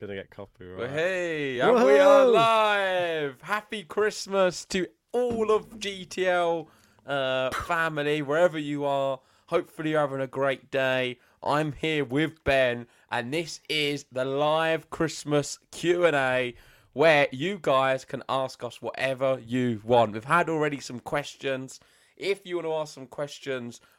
Gonna get copyright. Well, hey, and we are live. Happy Christmas to all of GTL uh, family, wherever you are. Hopefully, you're having a great day. I'm here with Ben, and this is the live Christmas Q and A, where you guys can ask us whatever you want. We've had already some questions. If you want to ask some questions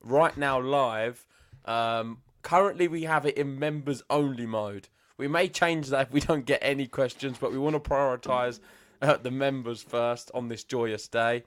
right now live, um, currently we have it in members only mode. We may change that if we don't get any questions, but we want to prioritise uh, the members first on this joyous day.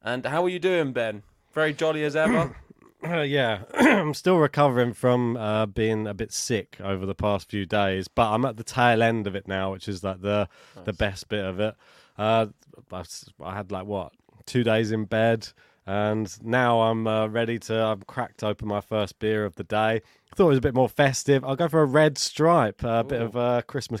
And how are you doing, Ben? Very jolly as ever. Uh, yeah, I'm still recovering from uh, being a bit sick over the past few days, but I'm at the tail end of it now, which is like the the best bit of it. Uh, I, I had like what two days in bed, and now I'm uh, ready to. I've cracked open my first beer of the day. Thought it was a bit more festive. I'll go for a red stripe, a bit of uh, Christmas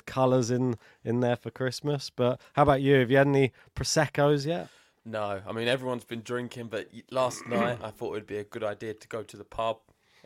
colours in in there for Christmas. But how about you? Have you had any proseccos yet? no, I mean everyone's been drinking, but last night I thought it would be a good idea to go to the pub.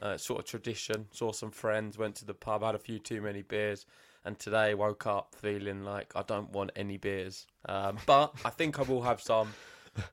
Uh, sort of tradition. Saw some friends, went to the pub, had a few too many beers, and today woke up feeling like I don't want any beers. Um, but I think I will have some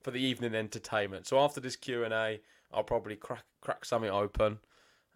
for the evening entertainment. So after this Q and A, I'll probably crack crack something open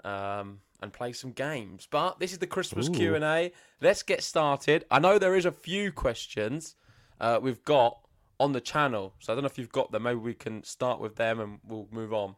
um, and play some games. But this is the Christmas Q and A. Let's get started. I know there is a few questions uh, we've got on the channel, so I don't know if you've got them. Maybe we can start with them and we'll move on.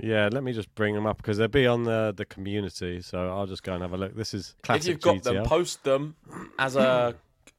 Yeah, let me just bring them up because they'll be on the the community. So I'll just go and have a look. This is classic if you've got GTL. them, post them as a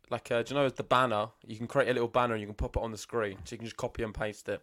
like a, do you know as the banner? You can create a little banner and you can pop it on the screen, so you can just copy and paste it.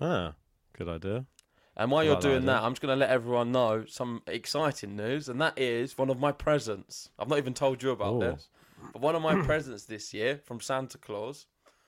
ah, good idea. And while you're like that doing idea. that, I'm just going to let everyone know some exciting news, and that is one of my presents. I've not even told you about Ooh. this, but one of my presents this year from Santa Claus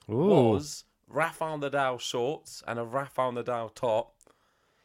Ooh, was Rafael Nadal shorts and a Rafael Nadal top.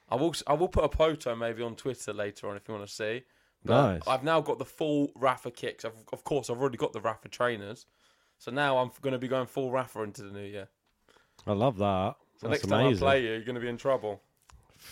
I will I will put a photo maybe on Twitter later on if you want to see. But Nice. I've now got the full Rafa kicks. I've, of course, I've already got the Rafa trainers, so now I'm going to be going full Rafa into the new year. I love that. So That's next time amazing. I play you, you're going to be in trouble.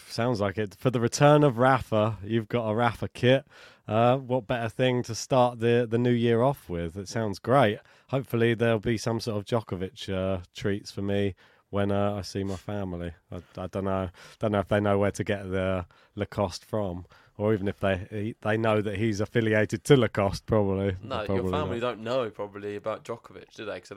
Sounds like it. For the return of Rafa, you've got a Rafa kit. Uh, what better thing to start the, the new year off with? It sounds great. Hopefully, there'll be some sort of Djokovic uh, treats for me when uh, I see my family. I, I don't know. Don't know if they know where to get the Lacoste from, or even if they they know that he's affiliated to Lacoste. Probably. No, Probably your family not. don't know probably about Djokovic, do they? Because they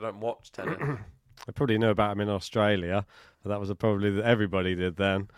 don't watch tennis. They probably knew about him in Australia. But that was a, probably that everybody did then.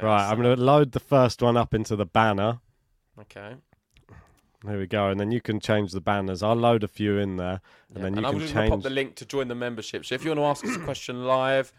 Right, I'm going to load the first one up into the banner. Okay. There we go, and then you can change the banners. I'll load a few in there, and Yeah, then you and I'm can just going to pop the link to join the membership. So if you want to ask us a question live,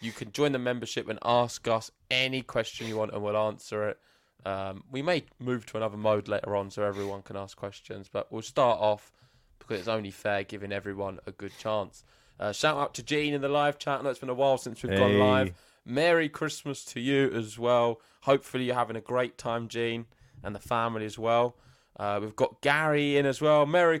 you can join the membership and ask us any question you want, and we'll answer it. Um, we may move to another mode later on, so everyone can ask questions. But we'll start off because it's only fair, giving everyone a good chance. Uh, shout out to Gene in the live chat. I know it's been a while since we've gone live. Merry Christmas to you as well. Hopefully you're having a great time, Gene, and the family as well. Uh, we've got Gary in as well. Merry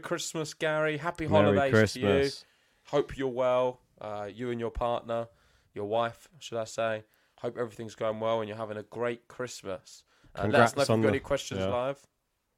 Christmas, Gary. Happy Merry holidays to you. Hope you're well. Uh, you and your partner, your wife, should I say. Hope everything's going well and you're having a great Christmas. Uh, let us know if you've got the- any questions yeah. live.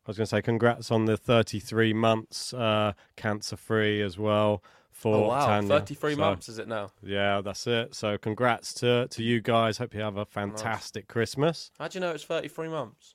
I was going to say congrats on the 33 months uh, cancer free as well for Oh, wow. Tanya. 33 So, months, is it now? Yeah, that's it. So congrats to to you guys. Hope you have a fantastic Christmas. How do you know it's 33 months?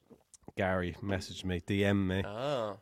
Gary messaged me, DM me Ah,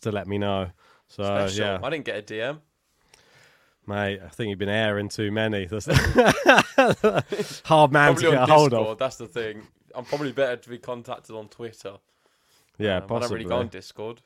to let me know. So special. yeah, I didn't get a DM. mate, I think you've been airing too many. That's hard man Probably to get a hold Discord, of. that's the thing. I'm probably better to be contacted on Twitter. Yeah, Um, I don't possibly. really go on Discord.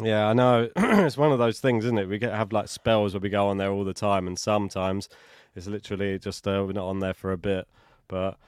Yeah, I know. it's one of those things, isn't it? We get have like spells where we go on there all the time, and sometimes it's literally just uh, we're not on there for a bit. But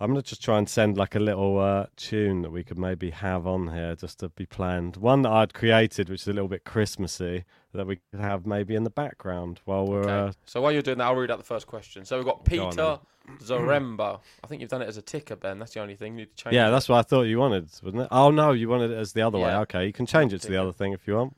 I'm gonna just try and send like a little uh, tune that we could maybe have on here just to be planned. One that I'd created, which is a little bit Christmassy, that we could have maybe in the background while we're. Okay. Uh, so while you're doing that, I'll read out the first question. So we've got Go Peter Zaremba. I think you've done it as a ticker, Ben. That's the only thing. You need to change yeah, it. that's what I thought you wanted, wasn't it? Oh no, you wanted it as the other way. Okay, you can change it to the other thing if you want.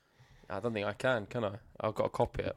I don't think I can, can I? I've got to copy it.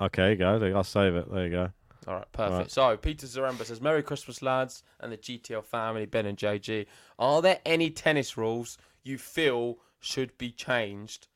Okay, go. I'll save it. There you go. All right, perfect. Right. So Peter Zaremba says, "Merry Christmas, lads, and the GTL family, Ben and JG. Are there any tennis rules you feel should be changed,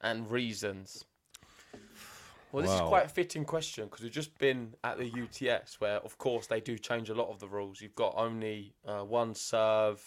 and reasons?" Well, this is quite a fitting question because we've just been at the UTS, where of course they do change a lot of the rules. You've got only uh, one serve.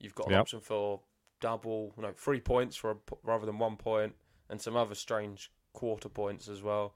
You've got an Yep. option for double, no, three points for a, rather than one point, and some other strange quarter points as well.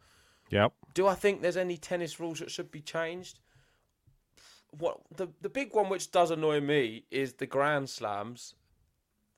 Yep. Do I think there's any tennis rules that should be changed? What the the big one which does annoy me is the Grand Slams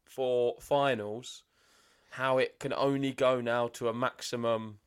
for finals. How it can only go now to a maximum.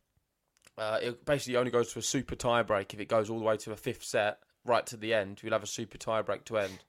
Uh, it basically only goes to a super tie break if it goes all the way to a fifth set, right to the end. You'll have a super tie break to end.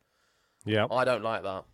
Yeah, I don't like that.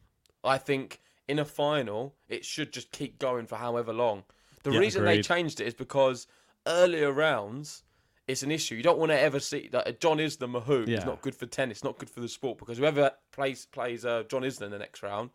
I think in a final, it should just keep going for however long. The Yeah, reason they changed it is because earlier rounds, it's an issue. You don't want to ever see that uh, John Isner Mahut Yeah. is not good for tennis, not good for the sport, because whoever plays plays uh, John Isner in the next round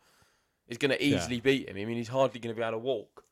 is going to easily beat him. I mean, he's hardly going to be able to walk.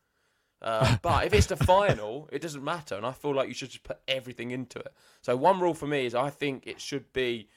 Uh, but if it's the final, it doesn't matter, and I feel like you should just put everything into it. So one rule for me is I think it should be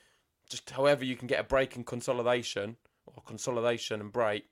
just however you can get a break and consolidation or consolidation and break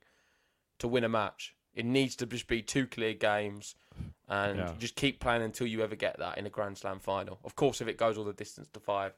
to win a match. It needs to just be two clear games and Yeah. just keep playing until you ever get that in a Grand Slam final. Of course, if it goes all the distance to five.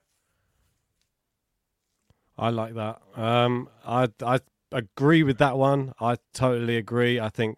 I like that. Um, I I agree with that one. I totally agree. I think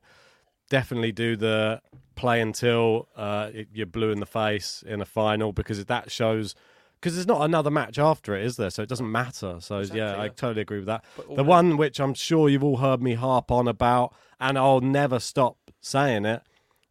definitely do the play until uh, it, you're blue in the face in a final because that shows because there's not another match after it, is there? So it doesn't matter. So yeah, Exactly, I totally agree with that. But all The the- one which I'm sure you've all heard me harp on about, and I'll never stop saying it,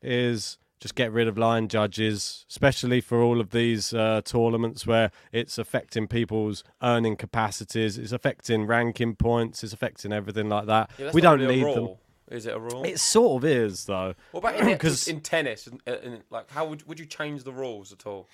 is just get rid of line judges, especially for all of these uh, tournaments where it's affecting people's earning capacities, it's affecting ranking points, it's affecting everything like that. Yeah, we don't really need them. Is it a rule? It sort of is, though. what about in, in tennis? In, in, like, how would would you change the rules at all?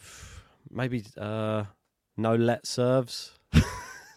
Maybe uh, no let serves.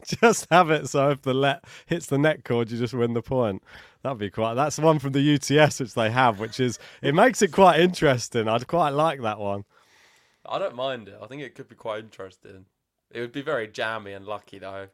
just have it so if the let hits the net cord, you just win the point. That'd be quite. That's the one from the UTS which they have, which is it makes it quite interesting. I'd quite like that one. I don't mind it. I think it could be quite interesting. It would be very jammy and lucky though.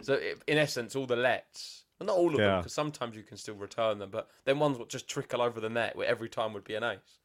So it, in essence, all the lets, well, not all of them, because sometimes you can still return them, but then ones would just trickle over the net, where every time would be an ace.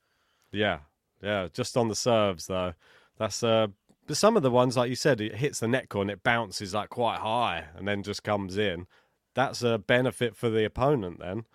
Yeah, yeah. Just on the serves though. That's uh. But some of the ones, like you said, it hits the net and it bounces like quite high and then just comes in. That's a benefit for the opponent then.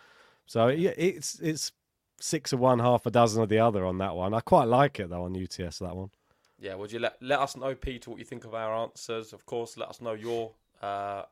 So yeah, it's it's six of one, half a dozen of the other on that one. I quite like it though on UTS that one. Yeah, would you let let us know, Peter, what you think of our answers? Of course, let us know your uh,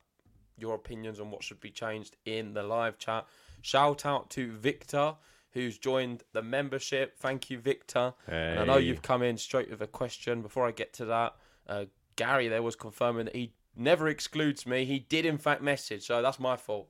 your opinions on what should be changed in the live chat. Shout out to Victor, who's joined the membership. Thank you, Victor. And I know you've come in straight with a question. Before I get to that, uh, Gary there was confirming that he never excludes me. He did in fact message, so that's my fault.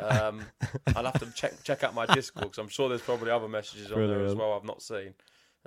Um, I'll have to check check out my Discord because I'm sure there's probably other messages on there as well I've not seen.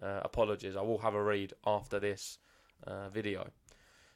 Uh, apologies. I will have a read after this uh, video.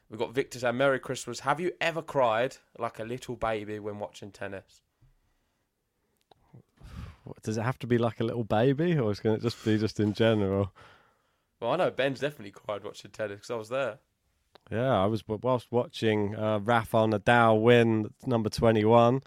We've got Victor saying, Merry Christmas. Have you ever cried like a little baby when watching tennis? what- does it have to be like a little baby, or is it going to just be just in general? Well, I know Ben's definitely cried watching tennis because I was there. Yeah, I was whilst watching uh, Rafael Nadal win number twenty-one.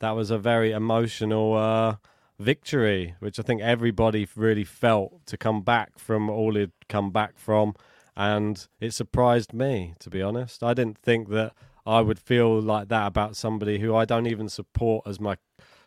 That was a very emotional uh, victory, which I think everybody really felt to come back from all he'd come back from, and it surprised me to be honest. I didn't think that I would feel like that about somebody who I don't even support as my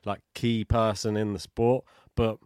like key person in the sport, but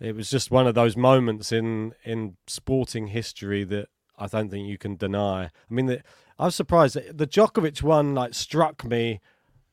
it was just one of those moments in in sporting history that I don't think you can deny. I mean, the, I was surprised that the Djokovic one like struck me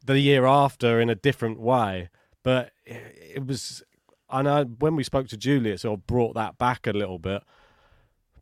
the year after in a different way, but it, was. I know when we spoke to Julie, it sort of brought that back a little bit.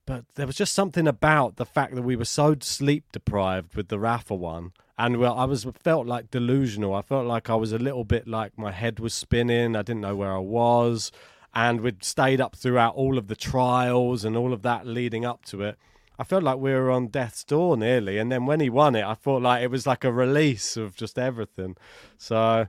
But there was just something about the fact that we were so sleep deprived with the Rafa one, and well, I was felt like delusional. I felt like I was a little bit like my head was spinning. I didn't know where I was, and we'd stayed up throughout all of the trials and all of that leading up to it. I felt like we were on death's door nearly, and then when he won it, I felt like it was like a release of just everything. So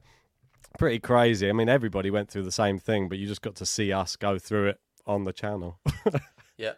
pretty crazy. I mean, everybody went through the same thing, but you just got to see us go through it on the channel. Yeah.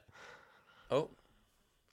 Oh,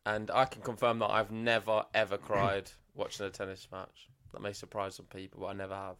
and I can confirm that I've never ever cried watching a tennis match. That may surprise some people, but I never have.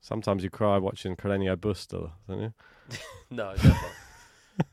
Sometimes you cry watching Cardenio Buster, don't you? No, never.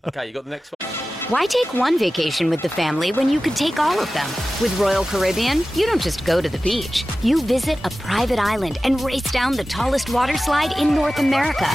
okay, you got the next one. Why take one vacation with the family when you could take all of them? With Royal Caribbean, you don't just go to the beach. You visit a private island and race down the tallest water slide in North America.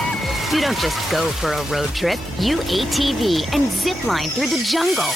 You don't just go for a road trip. You ATV and zip line through the jungle.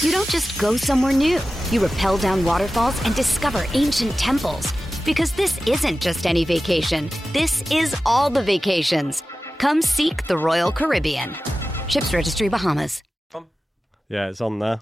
You don't just go somewhere new. You rappel down waterfalls and discover ancient temples. Because this isn't just any vacation. This is all the vacations. Come seek the Royal Caribbean. Ships Registry Bahamas. Yeah, it's on there.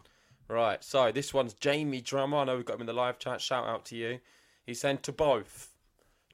Right, so this one's Jamie Drummer. I know we've got him in the live chat. Shout out to you. He sent to both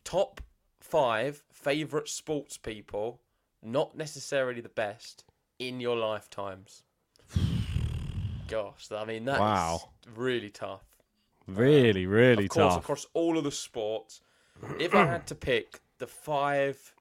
top five favourite sports people, not necessarily the best, in your lifetimes. Gosh, I mean, that's Wow. really tough. Really, really of course, tough. across all of the sports. if I had to pick the five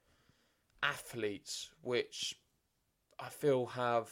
athletes which I feel have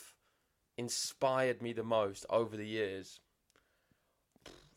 inspired me the most over the years,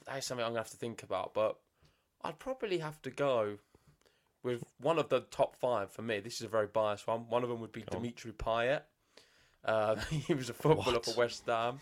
that is something I'm gonna have to think about. But I'd probably have to go with one of the top five for me. This is a very biased one. One of them would be Dimitri Payet. Uh, he was a footballer for West Ham.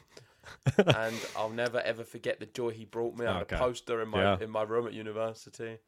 and I'll never ever forget the joy he brought me. I had Okay. a poster in my Yeah. in my room at university.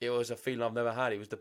It was a feeling I've never had. He was the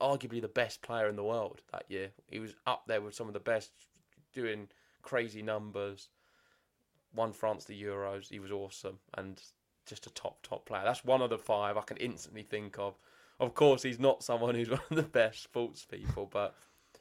arguably the best player in the world that year. He was up there with some of the best, doing crazy numbers. Won France the Euros. He was awesome and just a top top player. That's one of the five I can instantly think of. Of course, he's not someone who's one of the best sports people, but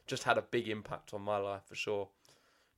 just had a big impact on my life for sure.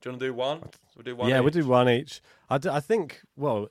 Do you want to do one? We'll do one. yeah, we'll do one each. I, d- I think, well,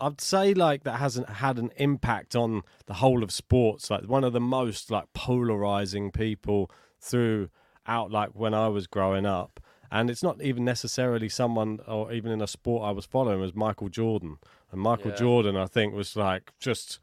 I'd say like that hasn't had an impact on the whole of sports. Like one of the most like polarizing people throughout like when I was growing up. And it's not even necessarily someone or even in a sport I was following was Michael Jordan. And Michael Yeah. Jordan, I think, was like just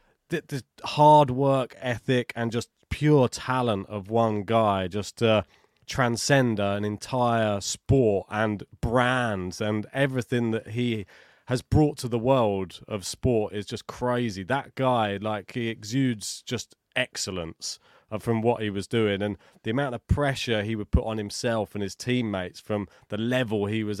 the, the hard work ethic and just pure talent of one guy just to transcend an entire sport and brands and everything that he has brought to the world of sport is just crazy. That guy, like, he exudes just excellence uh, from what he was doing and the amount of pressure he would put on himself and his teammates from the level he was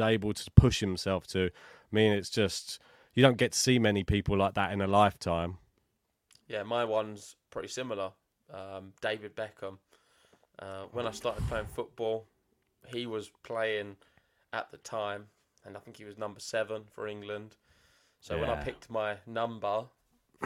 able to push himself to. I mean, it's just, you don't get to see many people like that in a lifetime. Yeah, my one's pretty similar. Um, David Beckham. Uh, when I started playing football, he was playing at the time, and I think he was number seven for England. So when I picked my number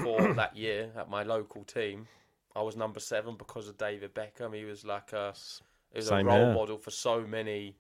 for that year at my local team, I was number seven because of David Beckham. He was like a, he was a role here. model for so many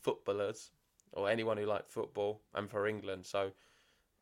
footballers or anyone who liked football and for England. So,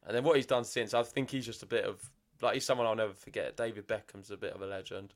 and then what he's done since, I think he's just a bit of like he's someone I'll never forget. David Beckham's a bit of a legend.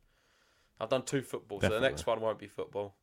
I've done two football, so the next one won't be football.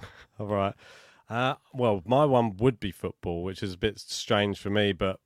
All right. Uh, well, my one would be football, which is a bit strange for me. But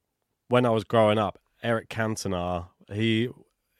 when I was growing up, Eric Cantona, he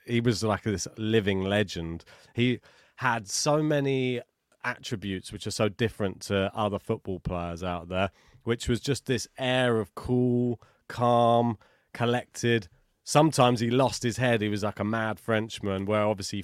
he was like this living legend. He had so many attributes which are so different to other football players out there, which was just this air of cool, calm, collected. Sometimes he lost his head. He was like a mad Frenchman, where obviously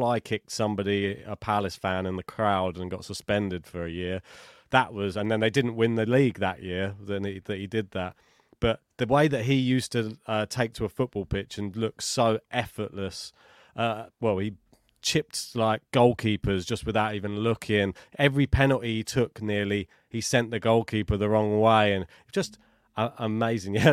fly kicked somebody, a Palace fan, in the crowd and got suspended for a year. That was, and then they didn't win the league that year. Then he, that he did that. But the way that he used to uh, take to a football pitch and look so effortless, uh, well, he chipped like goalkeepers just without even looking. Every penalty he took, nearly, he sent the goalkeeper the wrong way, and just uh, amazing. Yeah,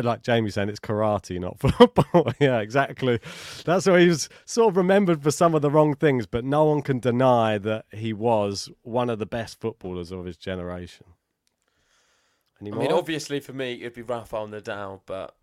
like Jamie saying, it's karate, not football. yeah, exactly. That's why he was sort of remembered for some of the wrong things, but no one can deny that he was one of the best footballers of his generation. Any I mean, obviously for me it'd be Rafael Nadal, but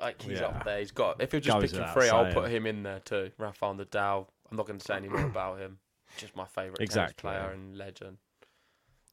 like he's yeah. up there. He's got. If you're just Goes picking three, I'll put him in there too. Rafael Nadal. I'm not going to say any more about him. Just my favourite exactly. player and legend.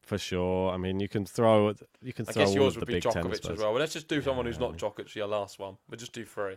For sure. I mean, you can throw. You can. Throw I guess yours would be Djokovic as well. Well, let's just do someone who's not Djokovic. Your last one. We'll just do three.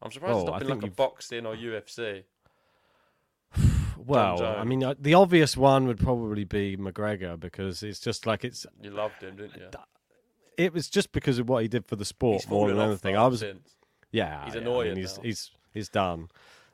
I'm surprised oh, it's not been like a boxing or UFC. well, I mean, uh, the obvious one would probably be McGregor because it's just like it's. You loved him, didn't you? It was just because of what he did for the sport more than anything. I was. Since. Yeah, he's annoying. I mean, he's, he's he's done.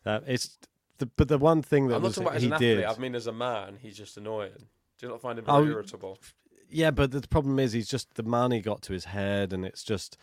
Uh, it's the, but the one thing that I'm was, not talking about he as did. I mean, as a man, he's just annoying. Do you not find him very oh, irritable? Yeah, but the problem is, he's just the money got to his head, and it's just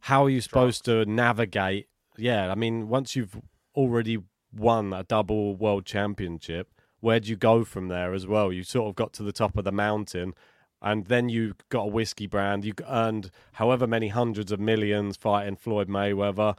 how are you supposed to navigate? Yeah, I mean, once you've already won a double world championship, where do you go from there as well? You sort of got to the top of the mountain, and then you got a whiskey brand. You earned however many hundreds of millions fighting Floyd Mayweather,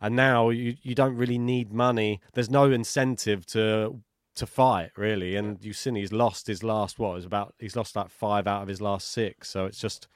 and now you you don't really need money. There's no incentive to to fight really, and seen he's lost his last what is about he's lost like five out of his last six. So it's just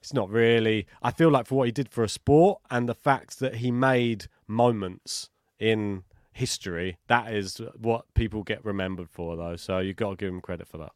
it's not really. I feel like for what he did for a sport and the fact that he made moments in history, that is what people get remembered for, though. So you've got to give him credit for that.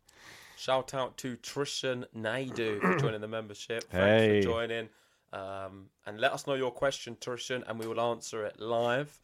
Shout out to Trishan Naidu for joining the membership. Thanks hey. for joining. Um, and let us know your question, Trishan, and we will answer it live.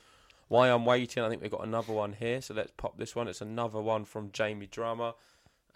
Why I'm waiting, I think we've got another one here. So let's pop this one. It's another one from Jamie Drummer.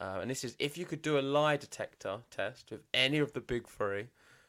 Uh, and this is if you could do a lie detector test with any of the big three,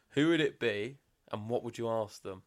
who would it be and what would you ask them?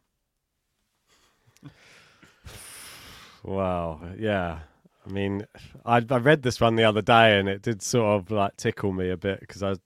wow. Yeah. I mean, I, I read this one the other day and it did sort of like tickle me a bit because I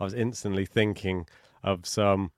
I was instantly thinking of some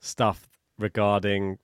stuff regarding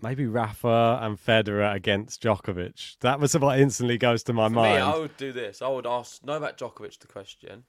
maybe Rafa and Federer against Djokovic. That was what instantly goes to my For mind. Me, I would do this. I would ask Novak Djokovic the question,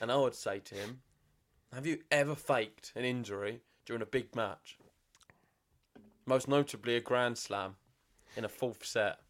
and I would say to him, "Have you ever faked an injury during a big match? Most notably, a Grand Slam in a fourth set."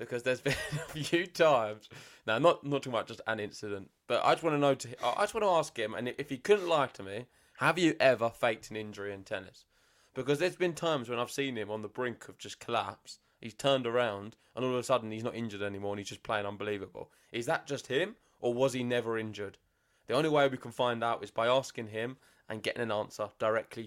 because there's been a few times. Now, not not talking about just an incident, but I just want to know. To, I just want to ask him, and if he couldn't lie to me, have you ever faked an injury in tennis? Because there's been times when I've seen him on the brink of just collapse. He's turned around, and all of a sudden he's not injured anymore, and he's just playing unbelievable. Is that just him, or was he never injured? The only way we can find out is by asking him and getting an answer directly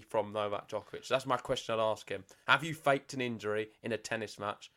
from Novak Djokovic. So That's my question I'd ask him. Have you faked an injury in a tennis match?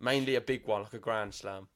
Mainly a big one, like a Grand Slam.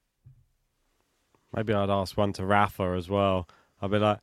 Maybe I'd ask one to Rafa as well. I'd be like,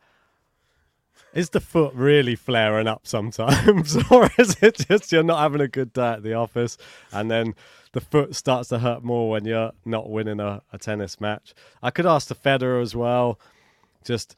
is the foot really flaring up sometimes? or is it just you're not having a good day at the office and then the foot starts to hurt more when you're not winning a, a tennis match? I could ask the Federer as well. Just,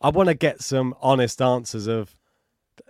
I want to get some honest answers of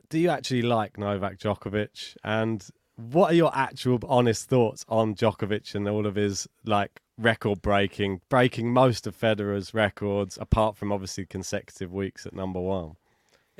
do you actually like Novak Djokovic? And what are your actual honest thoughts on Djokovic and all of his like record breaking, breaking most of Federer's records, apart from obviously consecutive weeks at number one?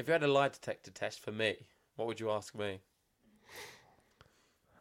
If you had a lie detector test for me, what would you ask me?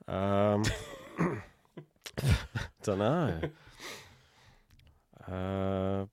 Um, don't know. Uh,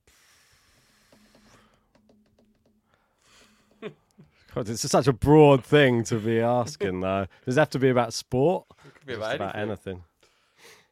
God, it's such a broad thing to be asking, though. Does it have to be about sport? It could be about, about anything.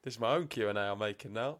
This is my own Q and A I'm making now.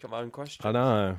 Got my own question. I know.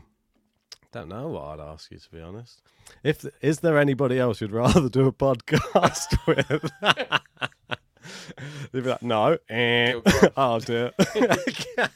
Don't know what I'd ask you to be honest. If is there anybody else you'd rather do a podcast with? They'd be like, no, eh. I'll do it.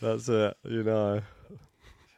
That's it, you know.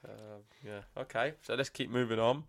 Um, yeah. Okay. So let's keep moving on.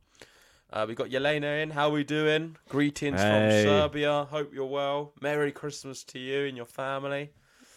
Uh, we got Yelena in. How are we doing? Greetings Hey. from Serbia. Hope you're well. Merry Christmas to you and your family.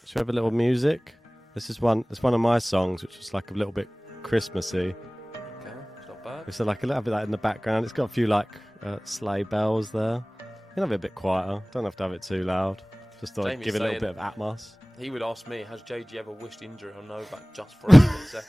Should we have a little music? This is one. It's one of my songs, which is like a little bit Christmassy. Okay. It's not bad. It's like a little bit of that in the background. It's got a few like uh, sleigh bells there. You can have it a bit quieter. Don't have to have it too loud. Just thought I'd give it a little bit of atmos. He would ask me, has JG ever wished injury on Novak just for a split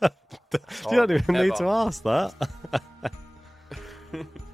second? you don't even need to ask that.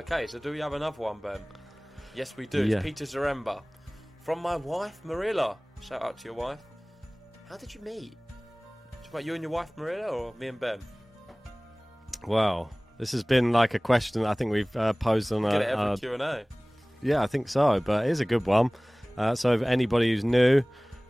Okay, so do we have another one, Ben? Yes, we do. Yeah. It's Peter Zaremba. From my wife, Marilla. Shout out to your wife. How did you meet? About you and your wife, Marilla, or me and Ben? Well, this has been like a question I think we've uh, posed on a, Get every uh, Q&A. Yeah, I think so, but it is a good one. Uh, so, if anybody who's new,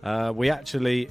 uh, we actually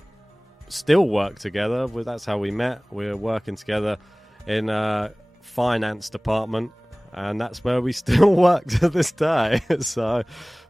still work together. Well, That's how we met. We're working together in a finance department, and that's where we still work to this day. so,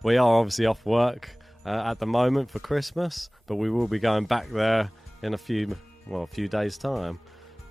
we are obviously off work uh, at the moment for Christmas, but we will be going back there in a few, well, a few days' time.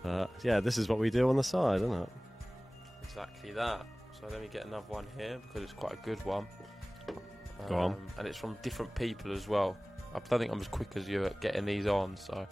Uh, yeah, this is what we do on the side, isn't it? Exactly that. So let me get another one here because it's quite a good one. Go on. Um, And it's from different people as well. I don't think I'm as quick as you at getting these on, so.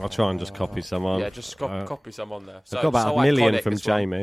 I'll try and just copy someone. Yeah, just cop- Uh, copy some on there. I've got about so a million from this one. Jamie.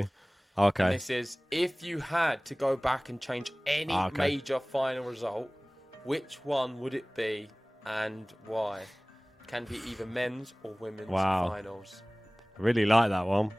And Okay. this is if you had to go back and change any Ah, okay. major final result, which one would it be and why? Can be either men's or women's Wow. finals. I really like that one.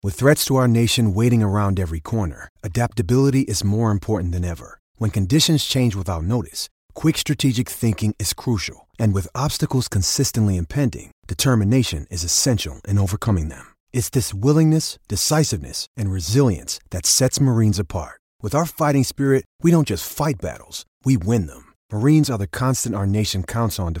With threats to our nation waiting around every corner, adaptability is more important than ever. When conditions change without notice, quick strategic thinking is crucial. And with obstacles consistently impending, determination is essential in overcoming them. It's this willingness, decisiveness, and resilience that sets Marines apart. With our fighting spirit, we don't just fight battles, we win them. Marines are the constant our nation counts on to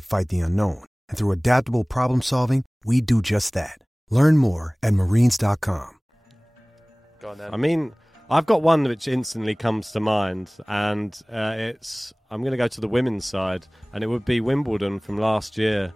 fight the unknown. And through adaptable problem solving, we do just that. Learn more at marines.com. Go on then. I mean, I've got one which instantly comes to mind, and uh, it's I'm going to go to the women's side, and it would be Wimbledon from last year,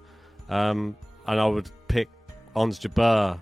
um, and I would pick Ons Jabeur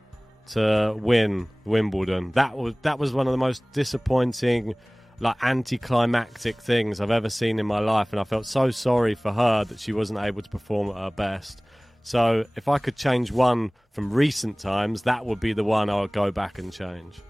to win Wimbledon. That was that was one of the most disappointing, like anticlimactic things I've ever seen in my life, and I felt so sorry for her that she wasn't able to perform at her best. So if I could change one from recent times, that would be the one I would go back and change.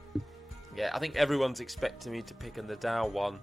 Yeah, I think everyone's expecting me to pick in the Dow one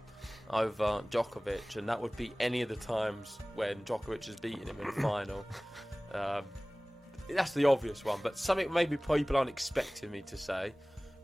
over Djokovic, and that would be any of the times when Djokovic has beaten him in the final. Um, that's the obvious one, but something maybe people aren't expecting me to say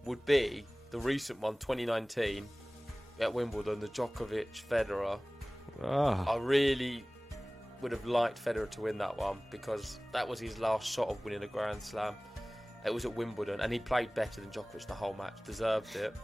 would be the recent one, 2019 at Wimbledon, the Djokovic Federer. Ah. I really would have liked Federer to win that one because that was his last shot of winning a Grand Slam. It was at Wimbledon, and he played better than Djokovic the whole match, deserved it.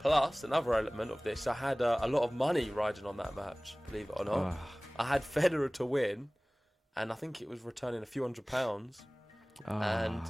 Plus, another element of this, I had uh, a lot of money riding on that match, believe it or not. Ah. I had Federer to win, and I think it was returning a few hundred pounds. And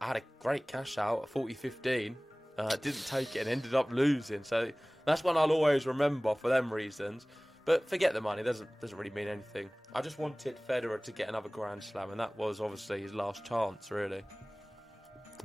I had a great cash out at 40 15. Uh, didn't take it and ended up losing. So that's one I'll always remember for them reasons. But forget the money, doesn't doesn't really mean anything. I just wanted Federer to get another Grand Slam, and that was obviously his last chance, really.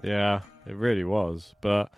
Yeah, it really was. But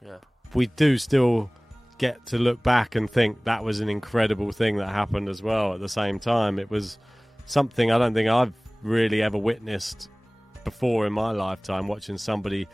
Yeah. we do still get to look back and think that was an incredible thing that happened as well at the same time. It was something I don't think I've really ever witnessed before in my lifetime watching somebody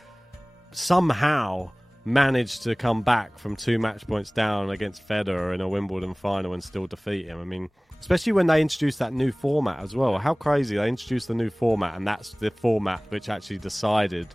somehow manage to come back from two match points down against Federer in a Wimbledon final and still defeat him. I mean, especially when they introduced that new format as well. How crazy they introduced the new format and that's the format which actually decided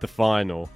the final.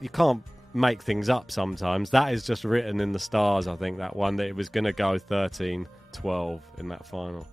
You can't make things up sometimes. That is just written in the stars, I think, that one, that it was going to go 13 12 in that final.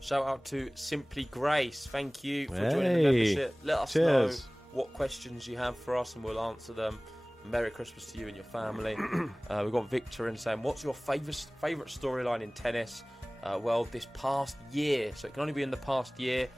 Shout out to Simply Grace. Thank you for joining the membership. Let us cheers. know what questions you have for us and we'll answer them. Merry Christmas to you and your family. uh, we've got Victor in saying, What's your favourite favourite storyline in tennis? Uh, well, this past year, so it can only be in the past year.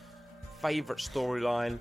Favourite storyline.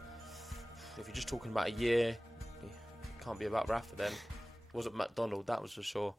If you're just talking about a year, it can't be about Rafa then. It wasn't McDonald, that was for sure.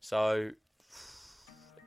So,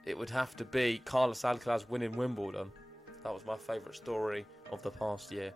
it would have to be Carlos Alcaraz winning Wimbledon. That was my favourite story of the past year.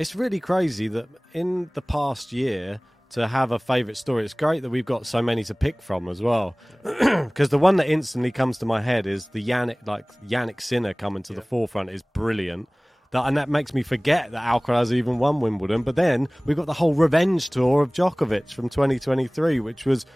It's really crazy that in the past year to have a favourite story, it's great that we've got so many to pick from as well. Because the one that instantly comes to my head is the Jannik, like Jannik Sinner coming to the forefront is brilliant. That and that makes me forget that Alcaraz even won Wimbledon. But then we've got the whole revenge tour of Djokovic from 2023, which was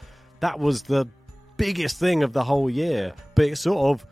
that was the biggest thing of the whole year. But it sort of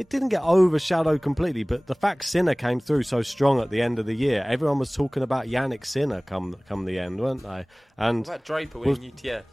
it didn't get overshadowed completely. But the fact Sinner came through so strong at the end of the year, everyone was talking about Jannik Sinner come come the end, weren't they? And What about Draper winning UTS?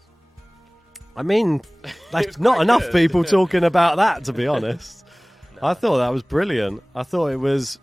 I mean, was there's not enough good. people talking about that, to be honest. I thought that was brilliant. I thought it was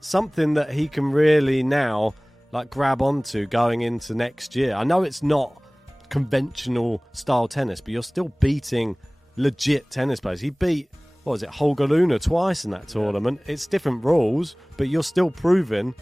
something that he can really now like grab onto going into next year. I know it's not conventional style tennis, but you're still beating legit tennis players. He beat what was it, Holger Rune twice in that tournament. It's different rules, but you're still proving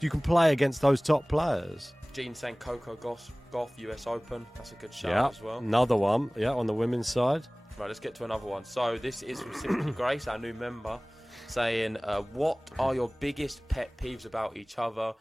you can play against those top players. Gene saying Coco Gauff, Gauff US Open. That's a good shout yeah, as well. another one. Yeah, on the women's side. Right, let's get to another one. So this is from Simply Grace, our new member, saying, uh, "What are your biggest pet peeves about each other,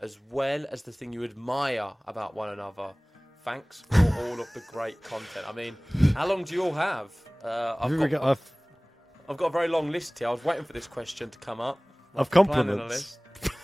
as well as the thing you admire about one another?" Thanks for all of the great content. I mean, how long do you all have? Uh, I've, you got, ever got a I've got a very long list here. I was waiting for this question to come up. Of I've been planning compliments. list.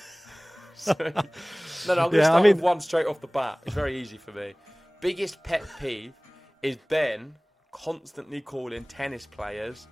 So- no, no, I'm going to Yeah, I start mean- with one straight off the bat. It's very easy for me. Biggest pet peeve is Ben constantly calling tennis players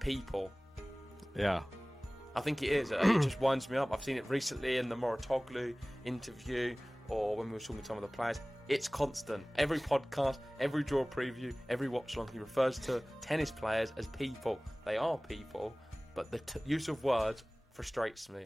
people. yeah. I think it is. It just winds me up. I've seen it recently in the Mouratoglou interview or when we were talking to some of the players. It's constant. Every podcast, every draw preview, every watch along, he refers to tennis players as people. They are people, but the t- use of words frustrates me.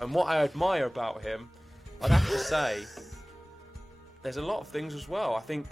And what I admire about him, I'd have to say, there's a lot of things as well. I think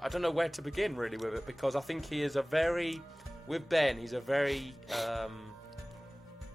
I don't know where to begin really with it because I think he is a very, with Ben, he's a very um,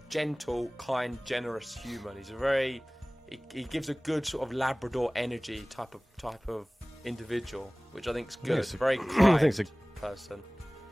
gentle, kind, generous human. He's a very, he, he gives a good sort of Labrador energy type of type of individual, which I think is good. it's a- very I think it's a- person.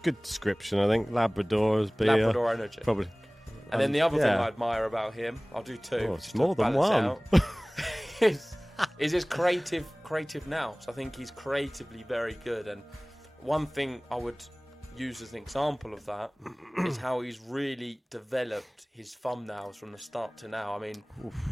Good description, I think. Labradors be uh, Labrador energy. probably. And then um, the other thing. I admire about him, I'll do two. Oh, it's more than one. is, is his creative, creative now. So I think he's creatively very good. And one thing I would use as an example of that is how he's really developed his thumbnails from the start to now. I mean,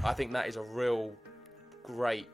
I think that is a real great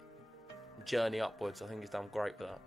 journey upwards. I think he's done great with that.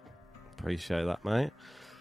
Appreciate that, mate.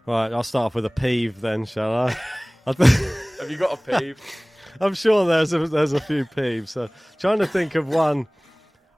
Right, I'll start off with a peeve then, shall I? Have you got a peeve? I'm sure there's a, there's a few peeves. So trying to think of one.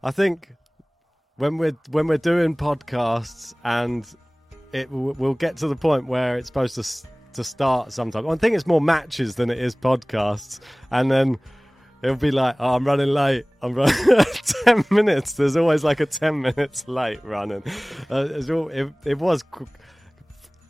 I think when we're when we're doing podcasts and it we'll get to the point where it's supposed to to start sometime. I think it's more matches than it is podcasts, and then it'll be like, oh, I'm running late. I'm running ten minutes. There's always like a ten minutes late running. Uh, all, it, it was.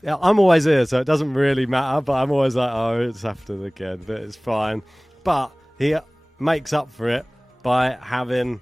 yeah, I'm always here, so it doesn't really matter. But I'm always like, oh, it's happened again, but it's fine. But he makes up for it by having,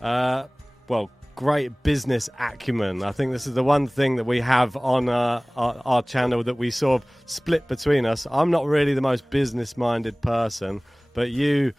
uh, well, great business acumen. I think this is the one thing that we have on uh, our, our channel that we sort of split between us. I'm not really the most business-minded person, but you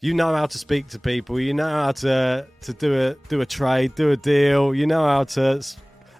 you know how to speak to people. You know how to to do a do a trade, do a deal. You know how to,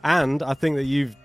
and I think that you've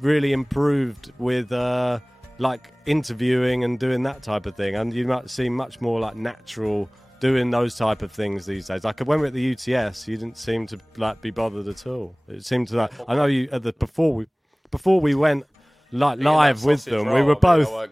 really improved with uh, like interviewing and doing that type of thing. And you might seem much more like natural doing those type of things these days. Like when we were at the UTS, you didn't seem to like be bothered at all. It seemed to like I know you at the before we before we went like live with them. we were I mean, I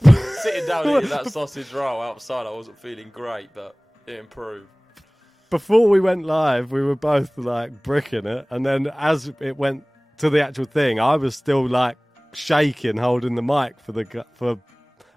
both sitting down eating that sausage roll outside. I wasn't feeling great, but it improved. before we went live, we were both like bricking it, and then as it went to the actual thing, I was still like shaking, holding the mic for the for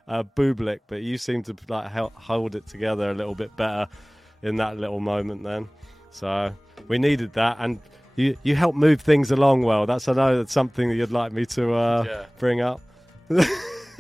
uh, Bublik, but you seemed to like hel- hold it together a little bit better in that little moment. Then, so we needed that, and you you helped move things along well. That's I know that's something that you'd like me to uh, Yeah. bring up.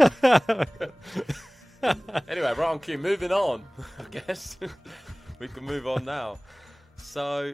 Anyway, right on cue. Moving on, I guess we can move on now. So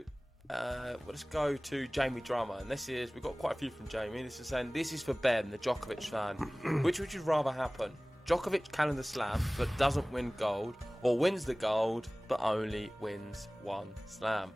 uh, let's go to Jamie Drummer, and this is we've got quite a few from Jamie. This is saying this is for Ben, the Djokovic fan. Which would you rather happen? Djokovic calendar slam but doesn't win gold, or wins the gold but only wins one slam.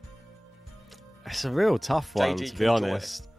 It's a real tough one, JG to be honest.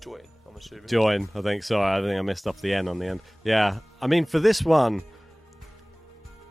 Join, I'm assuming. Join, I think. Sorry, I think I missed off the N on the end. Yeah, I mean, for this one,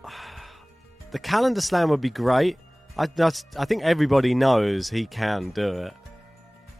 the calendar slam would be great. I, that's, I think everybody knows he can do it.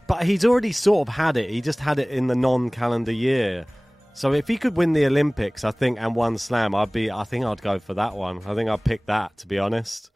But he's already sort of had it. He just had it in the non-calendar year. So if he could win the Olympics, I think, and one slam, I'd be. I think I'd go for that one. I think I'd pick that. To be honest.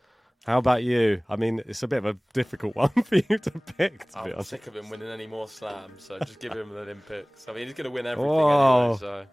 How about you? I mean, it's a bit of a difficult one for you to pick. To I'm sick of him winning any more slams, so just give him the Olympics. I mean, he's going to win everything Whoa. anyway. So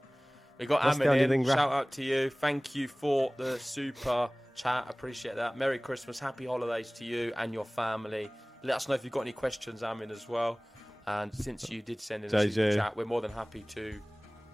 we got Amin in. thing Shout out to you. Thank you for the super chat. Appreciate that. Merry Christmas, happy holidays to you and your family. Let us know if you've got any questions, Amin, as well. And since you did send in a super chat, we're more than happy to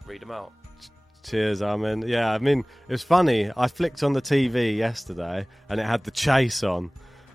read them out. Cheers, Armin. Yeah, I mean, it was funny. I flicked on the TV yesterday and it had the chase on.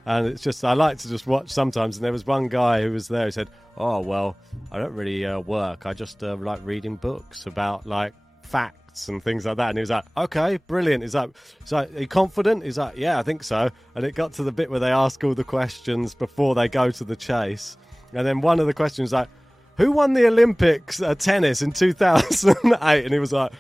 And it's just, I like to just watch sometimes. And there was one guy who was there who said, Oh, well, I don't really uh, work. I just uh, like reading books about like facts and things like that. And he was like, Okay, brilliant. He's like, so Are you confident? He's like, Yeah, I think so. And it got to the bit where they ask all the questions before they go to the chase. And then one of the questions was like, who won the Olympics uh, tennis in 2008? And he was like,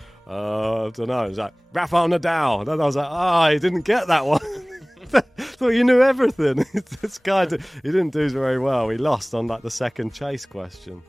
uh, I don't know. He was like, Rafael Nadal. And I was like, oh, he didn't get that one. Thought you knew everything. this guy, did, he didn't do very well. He lost on like the second chase question.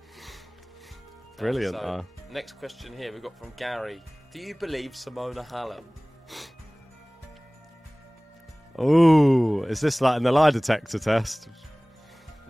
Brilliant. So. Next question here we got from Gary. Do you believe Simona Halep? Oh, is this like in the lie detector test?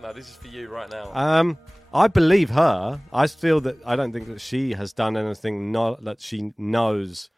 No, this is for you right now. Um, I believe her. I feel that I don't think that she has done anything not that she knows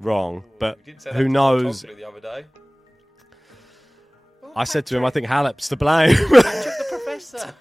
wrong, but You did say that who knows? The other day. I said to him, I think Halep's to blame. the professor.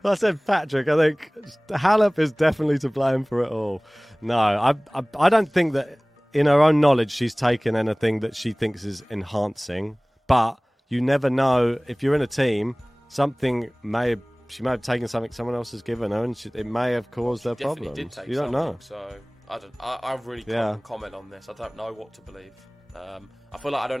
I said Patrick. I think Halep is definitely to blame for it all. No, I, I, I don't think that in her own knowledge she's taken anything that she thinks is enhancing. But you never know if you're in a team, something may have, she may have taken something someone else has given her, and she, it may have caused her Definitely problems. you don't know. So I don't. I, I really can't Yeah. comment on this. I don't know what to believe. Um, I feel like I don't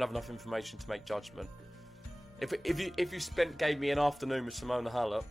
have enough information to make judgment. If if you if you spent gave me an afternoon with Simona Halep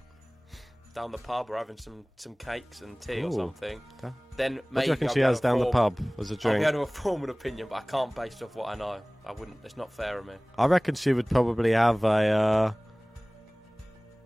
down the pub or having some some cakes and tea or something, Okay. then What do maybe you reckon I'll she has down the pub as a I'll be drink? able to form an opinion, but I can't base it off what I know. I wouldn't. It's not fair of me. I reckon she would probably have a uh,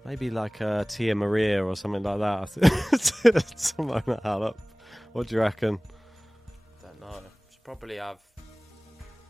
maybe like a Tia Maria or something like that. Someone like that. What do you reckon? Don't know. Should probably have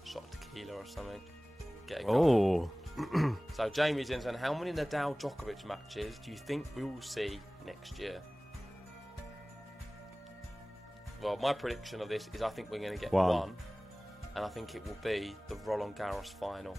shot tequila or something. Get it going. Oh, So Jamie's in saying, how many Nadal Djokovic matches do you think we will see next year? Well, my prediction of this is I think we're going to get One. one. and I think it will be the Roland Garros final.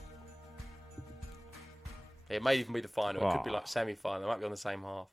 It may even be the final. It could be Ah. like semi-final. It might be on the same half.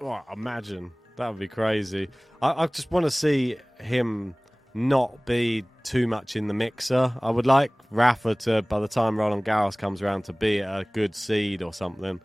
oh, imagine that would be crazy. I, I just want to see him not be too much in the mixer. I would like Rafa to, by the time Roland Garros comes around, to be a good seed or something.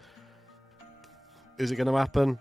Is it going to happen?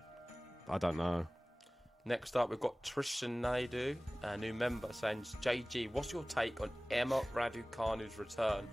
I don't know. Next up, we've got Tristan Naidu, a new member, saying, JG, what's your take on Emma Raducanu's return?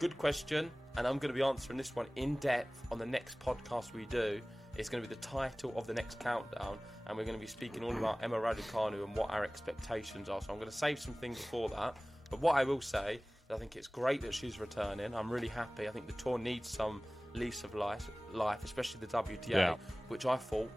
Good question, and I'm going to be answering this one in depth on the next podcast we do. It's going to be the title of the next countdown, and we're going to be speaking all about Emma Raducanu and what our expectations are. So I'm going to save some things for that. But what I will say is I think it's great that she's returning. I'm really happy. I think the tour needs some lease of life, life especially the WTA, Yeah. which I thought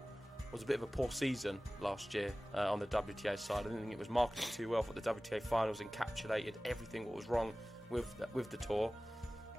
was a bit of a poor season last year uh, on the WTA side. I didn't think it was marketed too well. For the WTA finals encapsulated everything what was wrong with the, with the tour.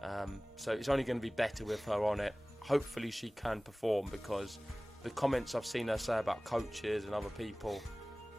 Um, so it's only going to be better with her on it. Hopefully she can perform because the comments I've seen her say about coaches and other people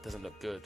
doesn't look good.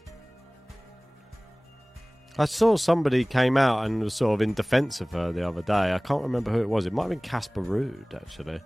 I saw somebody came out and was sort of in defence of her the other day. I can't remember who it was. It might have been Casper Ruud, actually.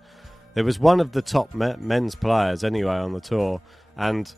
It was one of the top men's players, anyway, on the tour, and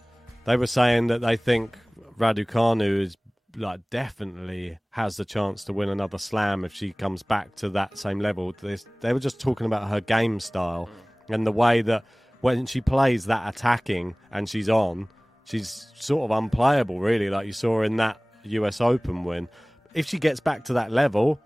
they were saying that they think Raducanu is like definitely has the chance to win another slam if she comes back to that same level. They, they were just talking about her game style and the way that when she plays that attacking and she's on, she's sort of unplayable, really, like you saw in that US Open win. If she gets back to that level,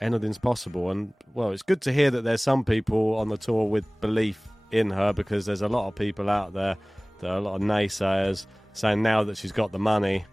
anything's possible. And well, it's good to hear that there's some people on the tour with belief in her because there's a lot of people out there, there are a lot of naysayers saying now that she's got the money,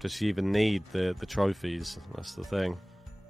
does she even need the the trophies? That's the thing.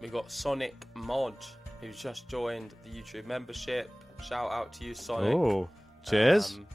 We got Sonic Mod, who's just joined the YouTube membership. Shout out to you, Sonic. Oh, cheers. Um,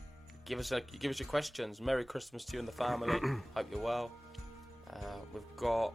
give us a, give us your questions. Merry Christmas to you and the family. Hope you're well. Uh, we've got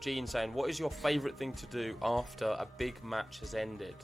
Gene saying, "What is your favourite thing to do after a big match has ended?"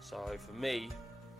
So for me,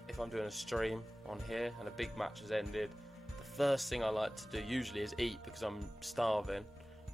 if I'm doing a stream on here and a big match has ended, first thing I like to do usually is eat because I'm starving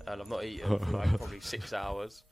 and I've not eaten for like probably six hours.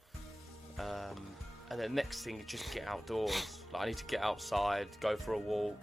Um, and the next thing is just get outdoors. Like I need to get outside, go for a walk.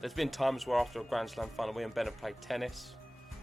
There's been times where after a Grand Slam final, we and Ben have played tennis.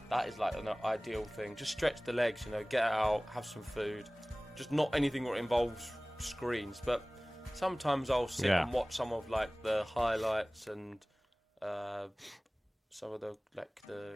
That is like an ideal thing. Just stretch the legs, you know, get out, have some food. Just not anything that involves screens, but sometimes I'll sit Yeah. and watch some of like the highlights and uh, some of the like the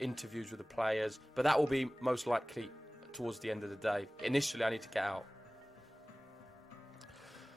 interviews with the players. But that will be most likely towards the end of the day. Initially, I need to get out.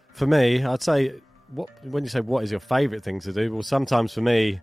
For me, I'd say what when you say what is your favourite thing to do? Well, sometimes for me,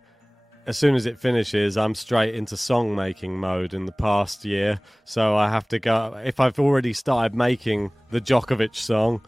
as soon as it finishes, I'm straight into song making mode in the past year. So I have to go if I've already started making the Djokovic song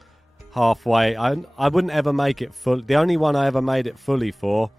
halfway. I I wouldn't ever make it full. The only one I ever made it fully for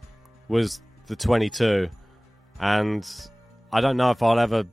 was the 22, and I don't know if I'll ever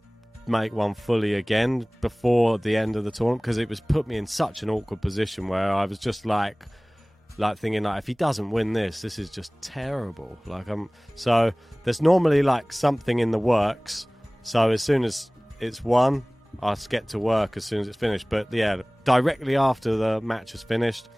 make one fully again before the end of the tournament because it was put me in such an awkward position where I was just like like thinking like if he doesn't win this this is just terrible. Like i'm so there's normally like something in the works. So as soon as it's won i get to work as soon as it's finished. But yeah directly after the match is finished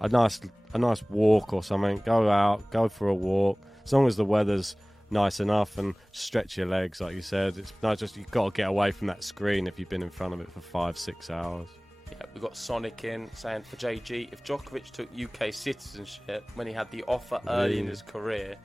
a nice a nice walk or something. Go out go for a walk as long as the weather's nice enough and stretch your legs like you said it's not just you've got to get away from that screen if you've been in front of it for five six hours Yeah, we've got Sonic in saying for JG, if Djokovic took UK citizenship when he had the offer early in his career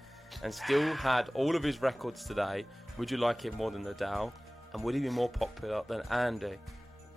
and still had all of his records today, would you like him more than Nadal? And would he be more popular than Andy?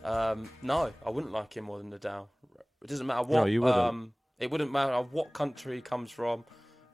Um, no, I wouldn't like him more than Nadal. It doesn't matter what. No, you wouldn't. Um, it wouldn't matter what country he comes from.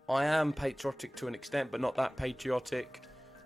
I am patriotic to an extent, but not that patriotic.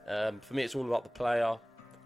Um, for me, it's all about the player,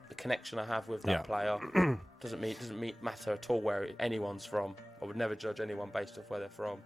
the connection I have with that Yeah. player. doesn't mean doesn't mean, matter at all where anyone's from. I would never judge anyone based off where they're from.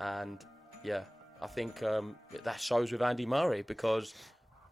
And yeah, I think um, that shows with Andy Murray because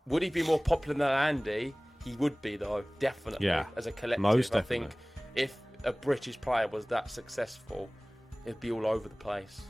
would he be more popular than Andy? He would be though, definitely. Yeah, as a collective, most I think definitely. if a British player was that successful, it'd be all over the place.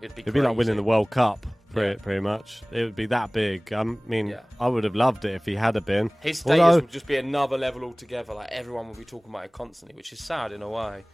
It'd be It'd be like winning the World Cup, pretty, Yeah. pretty much. It would be that big. I mean, Yeah. I would have loved it if he had been. His status Although, would just be another level altogether. Like everyone would be talking about it constantly, which is sad in a way.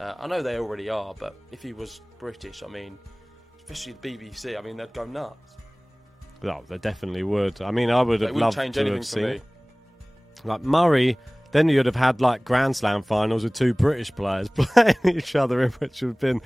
Uh, I know they already are, but if he was British, I mean, especially the BBC, I mean, they'd go nuts. no, they definitely would. I mean, I would have loved change to anything have seen like Murray. Then you'd have had like Grand Slam finals with two British players playing each other, in which would have been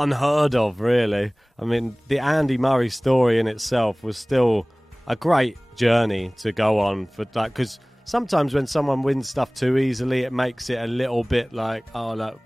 unheard of, really. I mean, the Andy Murray story in itself was still a great journey to go on for that because sometimes when someone wins stuff too easily, it makes it a little bit like oh, like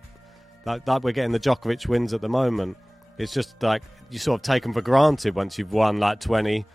like, like we're getting the Djokovic wins at the moment. It's just like you sort of take them for granted once you've won like twenty.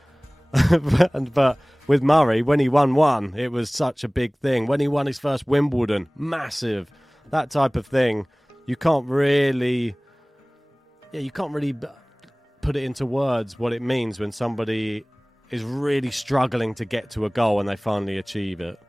and, but with Murray, when he won one, it was such a big thing. When he won his first Wimbledon, massive. That type of thing, you can't really, yeah, you can't really b- put it into words what it means when somebody is really struggling to get to a goal and they finally achieve it.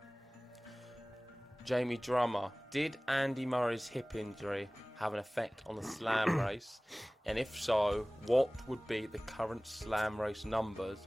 Jamie Drummer, did Andy Murray's hip injury have an effect on the slam race? And if so, what would be the current slam race numbers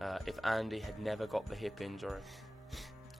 uh, if Andy had never got the hip injury?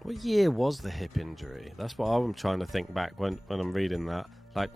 What year was the hip injury? That's what I'm trying to think back when, when I'm reading that. Like,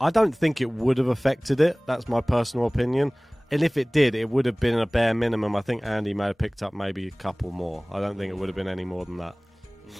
I don't think it would have affected it. That's my personal opinion. And if it did, it would have been a bare minimum. I think Andy may have picked up maybe a couple more. I don't think it would have been any more than that. Mm,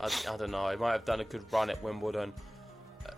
I, I don't know. He might have done a good run at Wimbledon. Uh,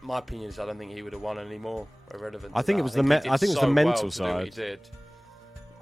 my opinion is I don't think he would have won any more. Irrelevant. I think that. it was the me- I think it was the mental well what he side. did.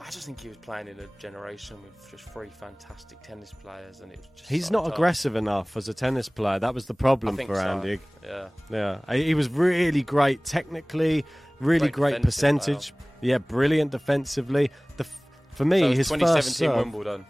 I just think he was playing in a generation with just three fantastic tennis players, and it was just He's so not tough. aggressive enough as a tennis player. That was the problem for so. Andy. Yeah, Yeah, he was really great technically, really Great great, percentage. Yeah, brilliant defensively. The f- for me, so his 2017 first serve, Wimbledon.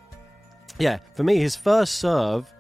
yeah, for me, his first serve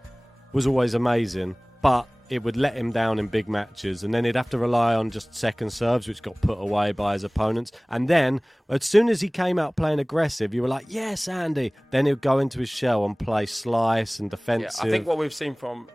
was always amazing, but it would let him down in big matches, and then he'd have to rely on just second serves, which got put away by his opponents. And then, as soon as he came out playing aggressive, you were like, "Yes, Andy." Then he'd go into his shell and play slice and Yeah, defensive. I think what we've seen from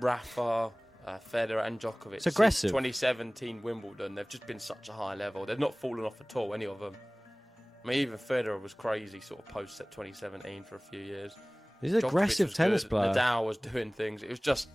Rafa, uh, Federer, and Djokovic It's aggressive. since 2017 Wimbledon, they've just been such a high level. They've not fallen off at all, any of them. I mean, even Federer was crazy, sort of post 2017 for a few years. He's an Djokovic aggressive tennis good. player. Nadal was doing things. It was just,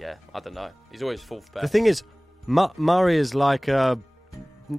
yeah, I don't know. He's always fourth best. The thing is, Mu- Murray is like a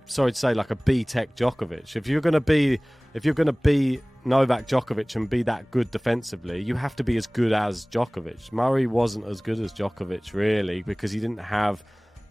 sorry to say, like a BTEC Djokovic. If you're going to be, if you're going to be Novak Djokovic and be that good defensively, you have to be as good as Djokovic. Murray wasn't as good as Djokovic really because he didn't have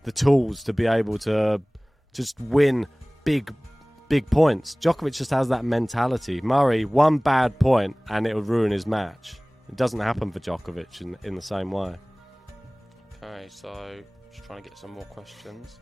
the tools to be able to just win big. Big points. Djokovic just has that mentality. Murray, one bad point and it will ruin his match. It doesn't happen for Djokovic in, in the same way. Okay, so just trying to get some more questions.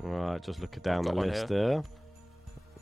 Right, just looking down the list here. there.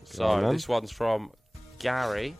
So on, this one's from Gary.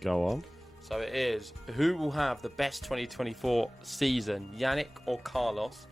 Go on. So it is who will have the best 2024 season, Jannik or Carlos,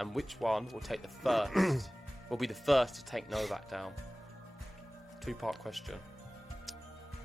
and which one will take the first? will be the first to take Novak down. Two part question.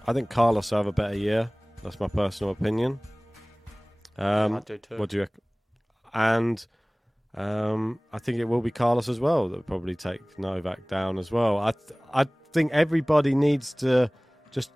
I think Carlos will have a better year. That's my personal opinion. Um, I do too. what do you reckon? And um, I think it will be Carlos as well that will probably take Novak down as well. I th- I think everybody needs to just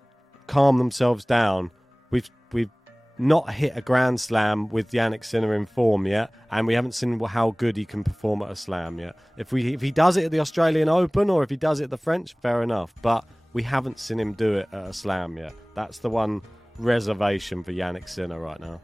calm themselves down. We've we've not hit a grand slam with Jannik Sinner in form yet, and we haven't seen how good he can perform at a slam yet. If we if he does it at the Australian Open or if he does it at the French, fair enough. But we haven't seen him do it at a slam yet. That's the one reservation for Jannik Sinner right now.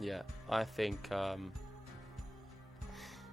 Yeah, I think um,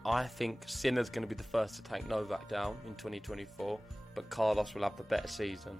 I think Sinner's going to be the first to take Novak down in 2024, but Carlos will have the better season.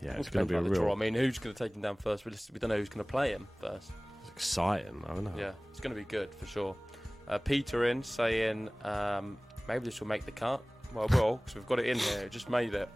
Yeah, it's going to be a real draw. I mean, who's going to take him down first? We just- we don't know who's going to play him first. It's exciting. I don't know. Yeah, it's going to be good for sure. Uh, Peter in saying um, maybe this will make the cut. Well, it will because we've got it in here. It just made it.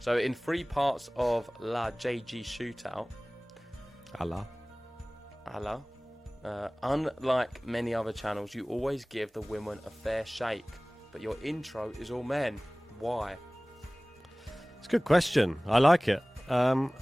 So in three parts of La JG Shootout, Allah. Allah, uh, unlike many other channels, you always give the women a fair shake, but your intro is all men. Why? It's a good question. I like it. Um,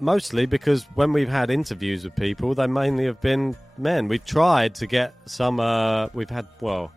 mostly because when we've had interviews with people, they mainly have been men. We've tried to get some. Uh, we've had well,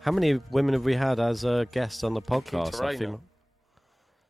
how many women have we had as uh, guests on the podcast? I think-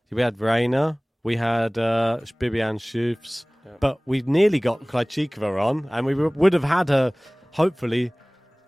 We had Raina. We had uh, Bibiane Schoofs. Yeah. But we nearly got Krejcikova on, and we would have had her, hopefully,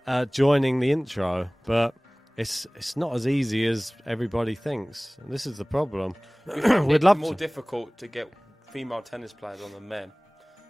uh, joining the intro. But it's it's not as easy as everybody thinks. And this is the problem. We'd love more to. difficult to get female tennis players on than men.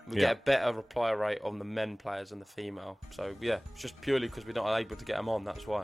We Yeah. get a better reply rate on the men players than the female. So yeah, it's just purely because we're not able to get them on. That's why.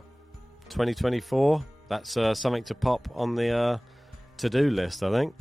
2024. That's uh, something to pop on the uh, to-do list. I think.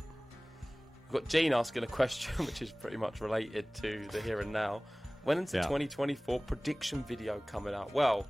We've got Gene asking a question, which is pretty much related to the here and now. When is the Yeah. 2024 prediction video coming out? Well,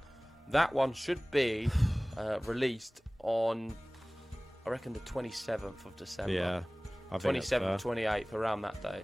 that one should be uh, released on, I reckon, the 27th of December. Yeah. I 27th, 28th, around that date.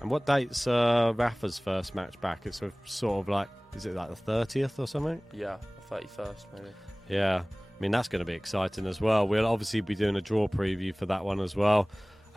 And what date's uh, Rafa's first match back? It's sort of, sort of like, is it like the 30th or something? Yeah, the 31st maybe. Yeah. I mean, that's going to be exciting as well. We'll obviously be doing a draw preview for that one as well.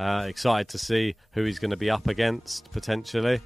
Uh, excited to see who he's going to be up against potentially.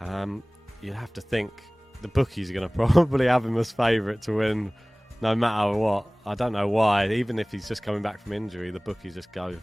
Um, you'd have to think the bookies are going to probably have him as favourite to win no matter what. I don't know why. Even if he's just coming back from injury, the bookies just go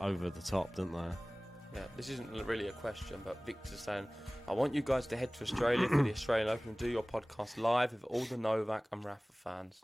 over the top, don't they? Yeah, this isn't really a question, but Victor's saying, I want you guys to head to Australia for the Australian Open and do your podcast live with all the Novak and Rafa fans.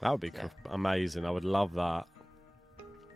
That would be Yeah. amazing. I would love that.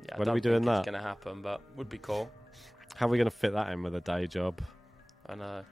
Yeah, When are we doing that? It's going to happen, but would be cool. How are we going to fit that in with a day job I know.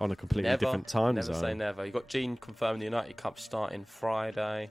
on a completely Never, different time never zone? say never. You got Gene confirming the United Cup starting Friday,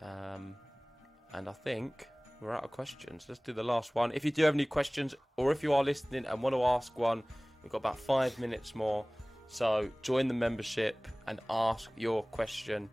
um, and I think we're out of questions. Let's do the last one. If you do have any questions, or if you are listening and want to ask one, we've got about five minutes more. So join the membership and ask your question,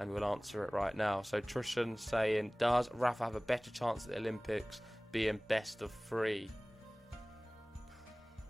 and we'll answer it right now. So Trishan saying, does Rafa have a better chance at the Olympics being best of three?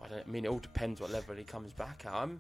I don't I mean. It all depends what level he comes back at. I'm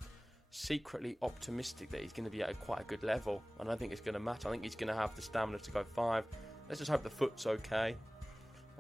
secretly optimistic that he's going to be at a quite a good level. And I think it's going to matter. I think he's going to have the stamina to go five. Let's just hope the foot's okay.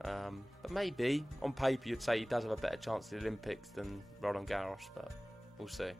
Um, but maybe on paper you'd say he does have a better chance at the Olympics than Roland Garros, but we'll see.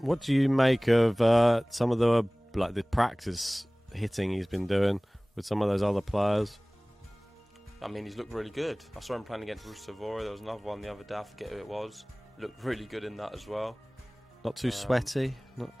What do you make of uh, some of the like the practice hitting he's been doing with some of those other players? I mean, he's looked really good. I saw him playing against Rustavora. There was another one the other day. I forget who it was. Looked really good in that as well. Not too Um, sweaty. Not,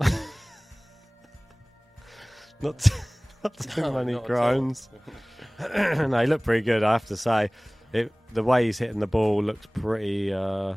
not, too, not too No, many not groans. no, he looked pretty good. I have to say, it, the way he's hitting the ball looks pretty, uh,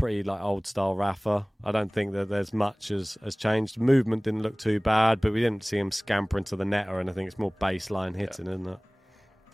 pretty like old style Rafa. I don't think that there's much has, has changed. Movement didn't look too bad, but we didn't see him scamper into the net or anything. It's more baseline hitting, isn't it?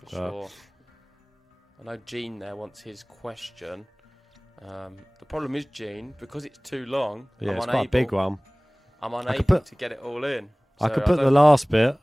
for Uh, sure. I know Gene there wants his question. Um, the problem is, Gene, because it's too long. Yeah, I'm it's unable, quite a big one. I'm unable put- to get it all in. I could put the last bit.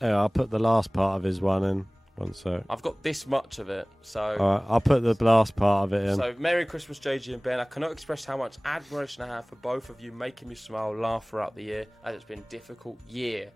Yeah, I'll put the last part of his one in. One sec. I've got this much of it, so. All right, I'll put the last part of it in. So, Merry Christmas, JG and Ben. I cannot express how much admiration I have for both of you making me smile, laugh throughout the year, as it's been a difficult year.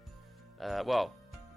Uh, well,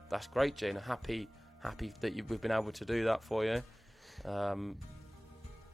that's great, Gene. Happy, happy that you, we've been able to do that for you. Um,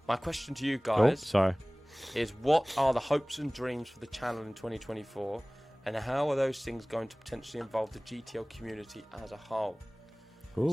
my question to you oh, guys sorry. is: What are the hopes and dreams for the channel in 2024, and how are those things going to potentially involve the GTL community as a whole?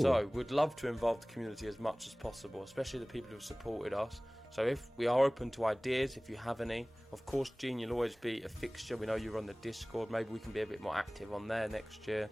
So we'd love to involve the community as much as possible, especially the people who've supported us. So if we are open to ideas, if you have any, of course, Gene, you'll always be a fixture. We know you're on the Discord. Maybe we can be a bit more active on there next year.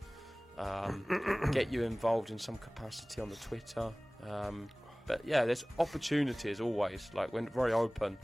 Um, get you involved in some capacity on the Twitter. Um, but yeah, there's opportunities always. Like we're very open.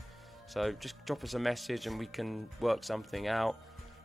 So just drop us a message and we can work something out.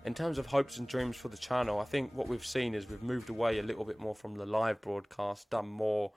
In terms of hopes and dreams for the channel, I think what we've seen is we've moved away a little bit more from the live broadcast, done more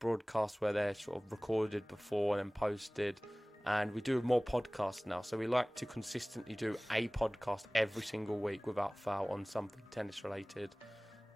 broadcasts where they're sort of recorded before and then posted. And we do more podcasts now. So we like to consistently do a podcast every single week without foul on something tennis related.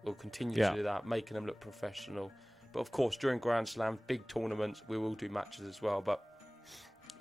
We'll continue Yeah. to do that, making them look professional. But of course, during Grand Slams, big tournaments, we will do matches as well. But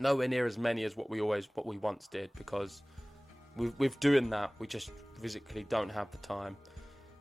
nowhere near as many as what we always what we once did because with, with doing that we just physically don't have the time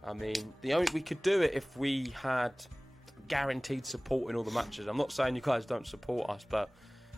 i mean the only we could do it if we had guaranteed support in all the matches i'm not saying you guys don't support us but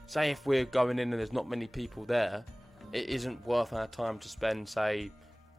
say if we're going in and there's not many people there it isn't worth our time to spend say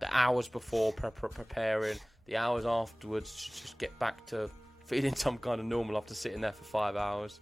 the hours before pre- pre- preparing the hours afterwards to just get back to feeling some kind of normal after sitting there for five hours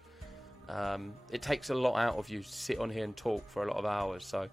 um, it takes a lot out of you to sit on here and talk for a lot of hours. So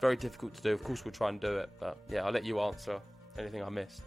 very difficult to do. Of course, we'll try and do it, but yeah, I'll let you answer anything I missed.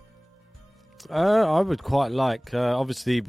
Uh, I would quite like, uh, obviously,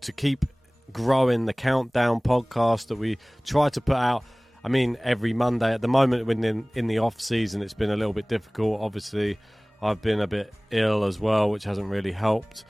to keep growing the countdown podcast that we try to put out. I mean, every Monday. At the moment, when in, in the off season, it's been a little bit difficult. Obviously, I've been a bit ill as well, which hasn't really helped.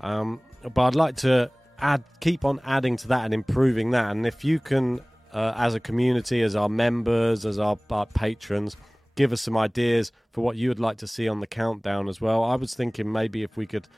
Um, but I'd like to add, keep on adding to that and improving that. And if you can, uh, as a community, as our members, as our, our patrons, give us some ideas for what you would like to see on the countdown as well. I was thinking maybe if we could,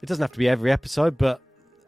it doesn't have to be every episode, but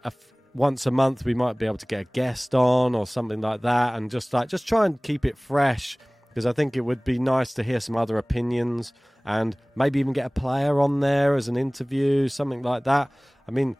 a f- once a month we might be able to get a guest on or something like that, and just like just try and keep it fresh because I think it would be nice to hear some other opinions and maybe even get a player on there as an interview, something like that. I mean,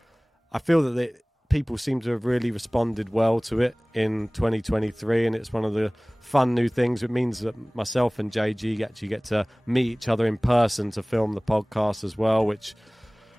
I feel that the, people seem to have really responded well to it in 2023, and it's one of the fun new things. It means that myself and JG actually get to meet each other in person to film the podcast as well, which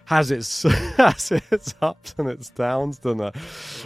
has its has its ups and its downs, doesn't it?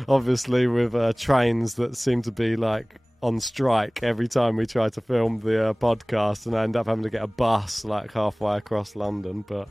Obviously, with uh, trains that seem to be like on strike every time we try to film the uh, podcast, and I end up having to get a bus like halfway across London. But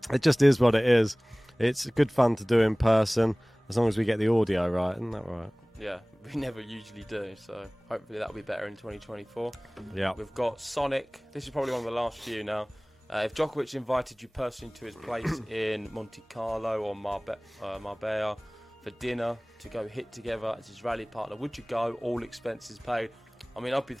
it just is what it is. It's good fun to do in person as long as we get the audio right, isn't that right? Yeah, we never usually do, so hopefully that'll be better in 2024. Yeah. We've got Sonic. This is probably one of the last few now. Uh, if Djokovic invited you personally to his place in Monte Carlo or Marbe- uh, Marbella for dinner to go hit together as his rally partner. Would you go? All expenses paid. I mean, I'd be the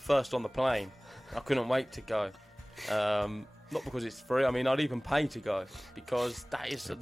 first on the plane. I couldn't wait to go. Um, not because it's free. I mean, I'd even pay to go because that is an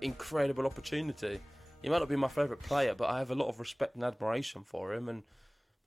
incredible opportunity. He might not be my favourite player, but I have a lot of respect and admiration for him, and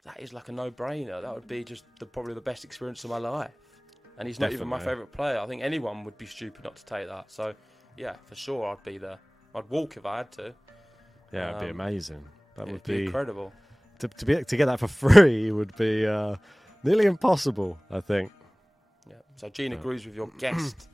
that is like a no-brainer. That would be just the, probably the best experience of my life. And he's not even my favourite player. I think anyone would be stupid not to take that. So, yeah, for sure, I'd be there. I'd walk if I had to. Yeah, it'd be Um, amazing. That would be be incredible. to, to be to get that for free would be uh, nearly impossible. I think. Yeah. So Gene Yeah. agrees with your guest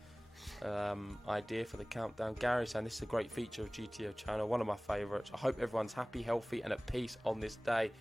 um, idea for the countdown. Gary saying this is a great feature of GTO channel, one of my favourites. I hope everyone's happy, healthy, and at peace on this day.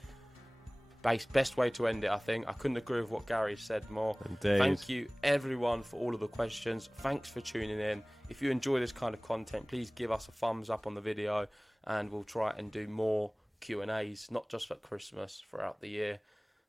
Base, best way to end it, I think. I couldn't agree with what Gary said more. Indeed. Thank you, everyone, for all of the questions. Thanks for tuning in. If you enjoy this kind of content, please give us a thumbs up on the video, and we'll try and do more Q and A's, not just at Christmas, throughout the year.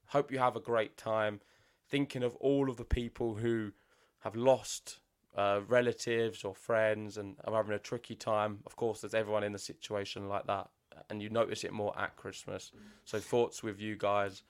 Hope you have a great time. Thinking of all of the people who have lost uh, relatives or friends and are having a tricky time. Of course, there's everyone in a situation like that, and you notice it more at Christmas. So thoughts with you guys.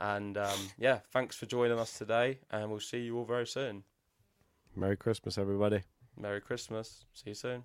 And um, yeah, thanks for joining us today, and we'll see you all very soon. Merry Christmas, everybody. Merry Christmas. See you soon.